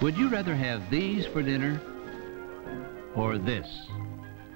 Would you rather have these for dinner or this?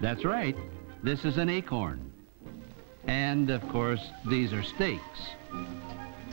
That's right, this is an acorn. And, of course, these are steaks.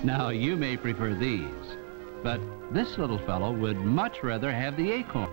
Now, you may prefer these, but this little fellow would much rather have the acorn.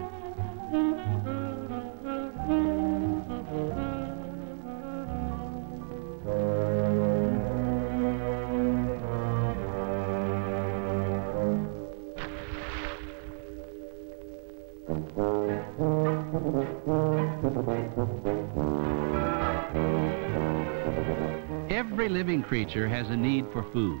Every living creature has a need for food.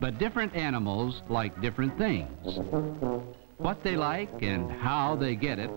But different animals like different things. What they like and how they get it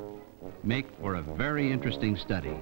make for a very interesting study.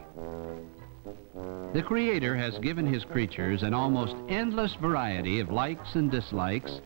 The Creator has given his creatures an almost endless variety of likes and dislikes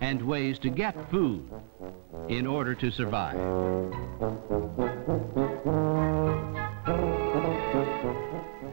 and ways to get food in order to survive.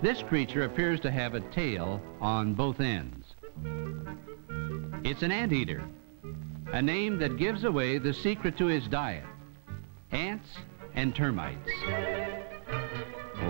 This creature appears to have a tail on both ends. It's an anteater, a name that gives away the secret to his diet, ants and termites.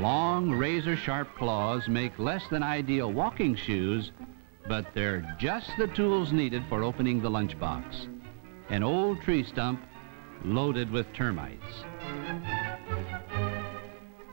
Long, razor-sharp claws make less than ideal walking shoes, but they're just the tools needed for opening the lunchbox. An old tree stump loaded with termites.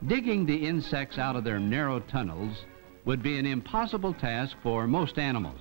Digging the insects out of their narrow tunnels would be an impossible task for most animals.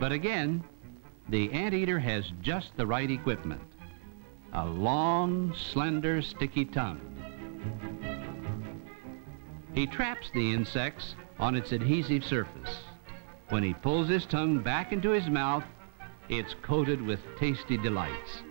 But again, the anteater has just the right equipment. A long, slender, sticky tongue. He traps the insects on its adhesive surface. When he pulls his tongue back into his mouth, it's coated with tasty delights.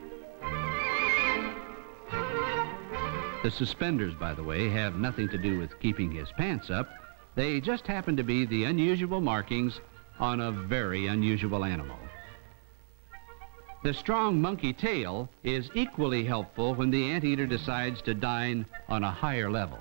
The suspenders, by the way, have nothing to do with keeping his pants up. They just happen to be the unusual markings on a very unusual animal. The strong monkey tail is equally helpful when the anteater decides to dine on a higher level.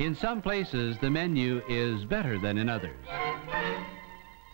In some places, the menu is better than in others.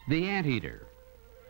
The anteater,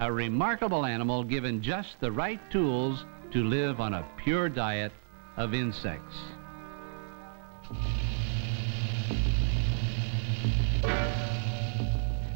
a remarkable animal given just the right tools to live on a pure diet of insects.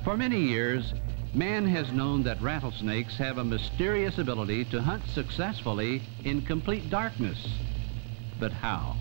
For many years, man has known that rattlesnakes have a mysterious ability to hunt successfully in complete darkness. But how?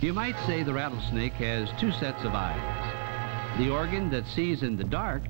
You might say the rattlesnake has two sets of eyes. The organ that sees in the dark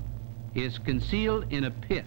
is concealed in a pit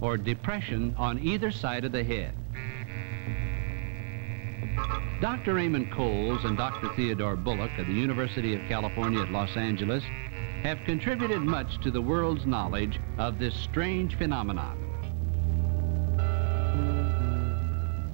or depression on either side of the head. Dr. Raymond Cowles and Dr. Theodore Bullock of the University of California at Los Angeles have contributed much to the world's knowledge of this strange phenomenon.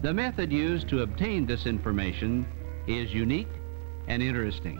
The method used to obtain this information is unique and interesting.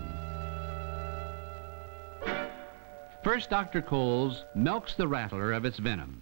First, Dr. Cowles milks the rattler of its venom.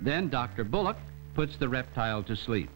Then Dr. Bullock puts the reptile to sleep.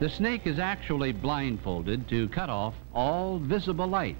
The snake is actually blindfolded to cut off all visible light.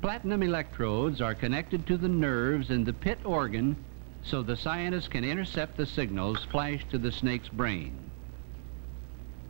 Platinum electrodes are connected to the nerves in the pit organ so the scientists can intercept the signals flashed to the snake's brain.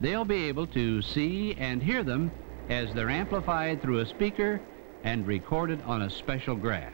They'll be able to see and hear them as they're amplified through a speaker and recorded on a special graph.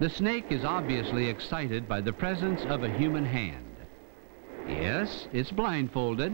The snake is obviously excited by the presence of a human hand. Yes, it's blindfolded,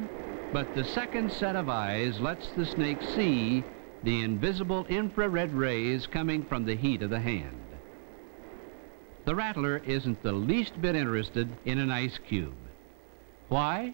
but the second set of eyes lets the snake see the invisible infrared rays coming from the heat of the hand. The rattler isn't the least bit interested in an ice cube. Why?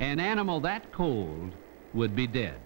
An animal that cold would be dead.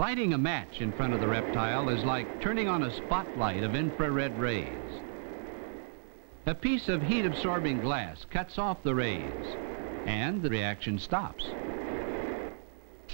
Lighting a match in front of the reptile is like turning on a spotlight of infrared rays. A piece of heat-absorbing glass cuts off the rays, and the reaction stops.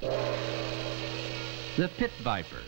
The pit viper,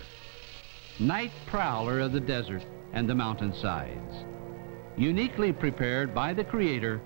night prowler of the desert and the mountainsides, uniquely prepared by the Creator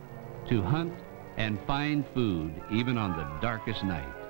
to hunt and find food even on the darkest night.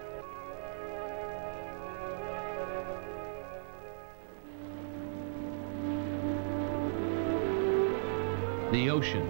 The ocean,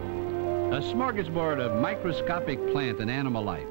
a smorgasbord of microscopic plant and animal life.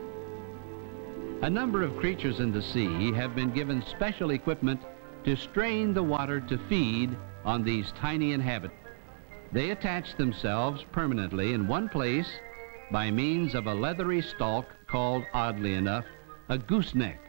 A number of creatures in the sea have been given special equipment to strain the water to feed on these tiny inhabitants. They attach themselves permanently in one place by means of a leathery stalk called, oddly enough, a gooseneck.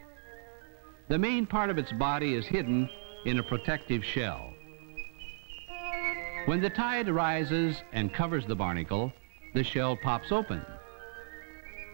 The main part of its body is hidden in a protective shell. When the tide rises and covers the barnacle, the shell pops open.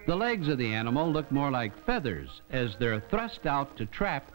The legs of the animal look more like feathers as they're thrust out to trap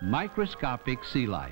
microscopic sea life.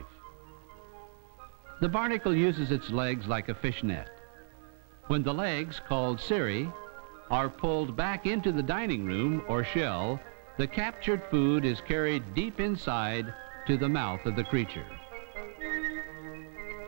The barnacle uses its legs like a fish net. When the legs, called cirri, are pulled back into the dining room or shell, the captured food is carried deep inside to the mouth of the creature.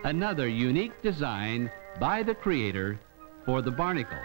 Another unique design by the creator for the barnacle.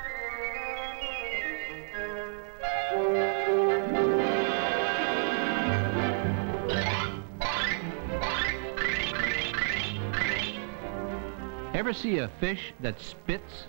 Ever see a fish that spits?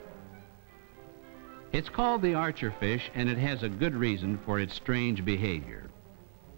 It's called the archerfish, and it has a good reason for its strange behavior.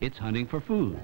It's hunting for food.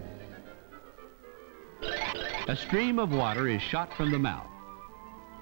A stream of water is shot from the mouth.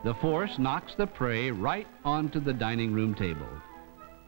The force knocks the prey right onto the dining room table.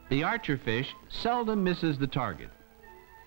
The archerfish seldom misses the target.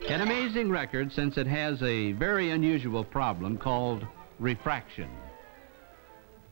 An amazing record since it has a very unusual problem called refraction.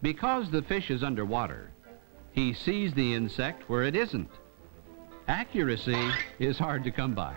Because the fish is underwater, he sees the insect where it isn't. Accuracy is hard to come by.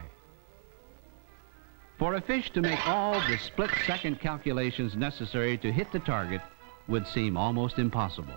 For a fish to make all the split-second calculations necessary to hit the target would seem almost impossible.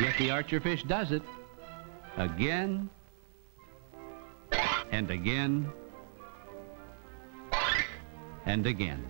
Yet the archerfish does it again and again and again.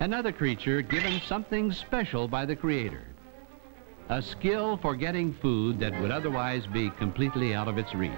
Another creature given something special by the Creator. A skill for getting food that would otherwise be completely out of its reach.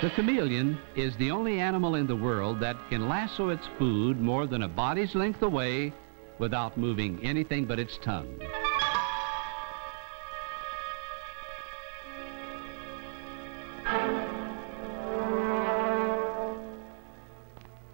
The chameleon is the only animal in the world that can lasso its food more than a body's length away without moving anything but its tongue.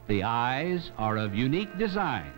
The eyes are of unique design.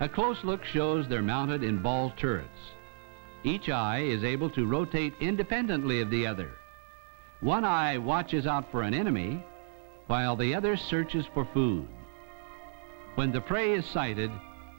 A close look shows they're mounted in ball turrets. Each eye is able to rotate independently of the other. One eye watches out for an enemy, while the other searches for food. When the prey is sighted,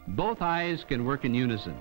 both eyes can work in unison,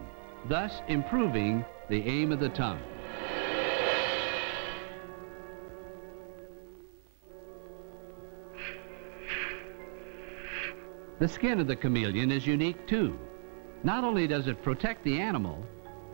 thus improving the aim of the tongue. The skin of the chameleon is unique too. Not only does it protect the animal,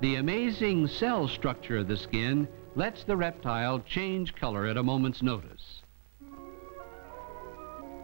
the amazing cell structure of the skin lets the reptile change color at a moment's notice.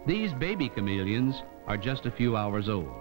These baby chameleons are just a few hours old,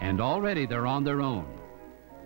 and already they're on their own,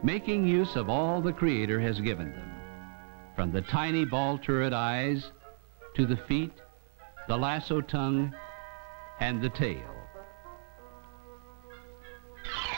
making use of all the Creator has given them, from the tiny ball turret eyes to the feet, the lasso tongue, and the tail.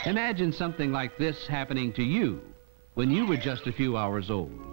Imagine something like this happening to you when you were just a few hours old.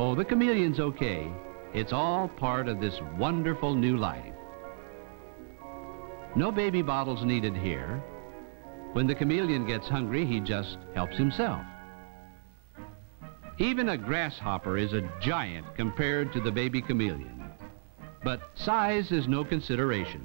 Oh, the chameleon's okay. It's all part of this wonderful new life. No baby bottles needed here. When the chameleon gets hungry, he just helps himself. Even a grasshopper is a giant compared to the baby chameleon. But size is no consideration.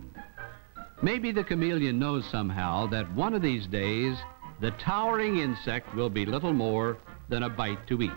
Maybe the chameleon knows somehow that one of these days, the towering insect will be little more than a bite to eat.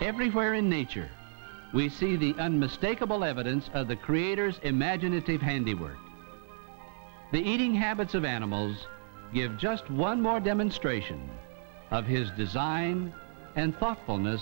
Everywhere in nature, we see the unmistakable evidence of the Creator's imaginative handiwork. The eating habits of animals give just one more demonstration of his design and thoughtfulness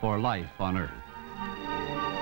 for life on Earth.